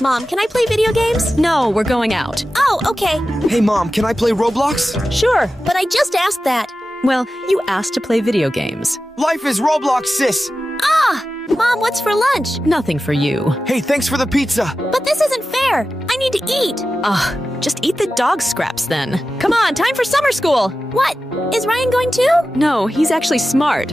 Mom, can I play video games? No, we're going out. Oh, okay. Hey, Mom, can I play Roblox? Sure. But I just asked that. Well, you asked to play video games. Life is Roblox, sis. Ah! Mom, what's for lunch? Nothing for you. Hey, thanks for the pizza. But this isn't fair. I need to eat. Ugh, just eat the dog scraps then. Come on, time for summer school. What? Is Ryan going too? No, he's actually smart.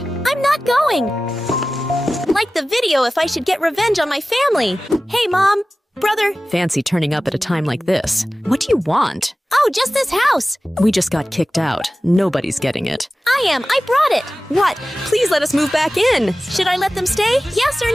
I'm not going. Like the video if I should get revenge on my family. Hey, Mom. Brother. Fancy turning up at a time like this. What do you want? Oh, just this house. We just got kicked out. Nobody's getting it. I am. I brought it. What? Please let us move back in. Should I let them stay? Yes or